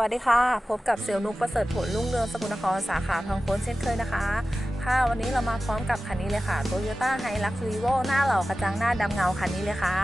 วัสดีค่ะ พบกับเซลล์นุกประเสริฐผลรุ่งเรืองสกุลนครสาขาพังโคนเช่นเคยนะคะ ค่ะวันนี้เรามาพร้อมกับคันนี้เลยค่ะ Toyota Hilux Vivo หน้าเหล่ากระจังหน้าดำเงาคันนี้เลยค่ะ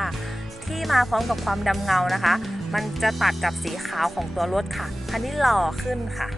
ที่มาพร้อมกับความดำเงานะคะ มันจะตัดกับสีขาวของตัวรถค่ะ คันนี้หล่อขึ้นค่ะ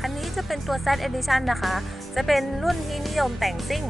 คันนี้จะเป็นตัว Z Edition นะคะ จะเป็นรุ่นที่นิยมแต่งซิ่ง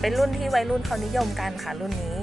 เป็นรุ่นที่วัยรุ่นเขานิยมกันค่ะรุ่นนี้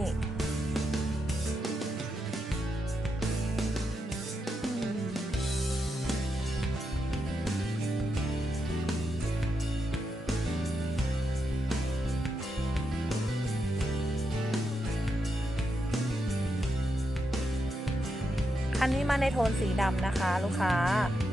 คันนี้มาในโทนสีดำนะคะ ลูกค้า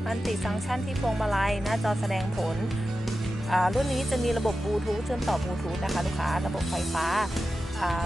มันติดฟังก์ชันที่พวงมาลัย หน้าจอแสดงผล รุ่นนี้จะมีระบบบลูทูธเชื่อมต่อบลูทูธนะคะลูกค้าระบบไฟฟ้า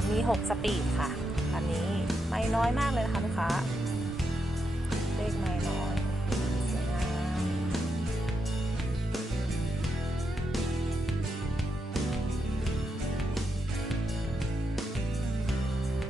มี 6 สปีดค่ะ อันนี้ไม่น้อยมากเลยนะคะลูกค้า เลขไม่น้อยสวยงาม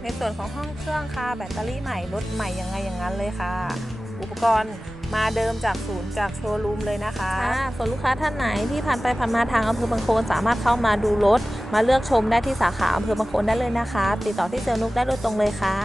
ในส่วนของห้องเครื่องค่ะ แบตเตอรี่ใหม่รถใหม่ยังไงอย่างนั้นเลยค่ะ อุปกรณ์มาเดิมจากศูนย์จากโชว์รูมเลยนะคะะส่วนลูกค้าท่านไหนที่ผ่านไปผ่านมาทางอำเภอบางโคนสามารถเข้ามาดูรถ มาเลือกชมได้ที่สาขาอำเภอบางโคนได้เลยนะคะ ติดต่อที่เซลนุกได้โดยตรงเลยค่ะ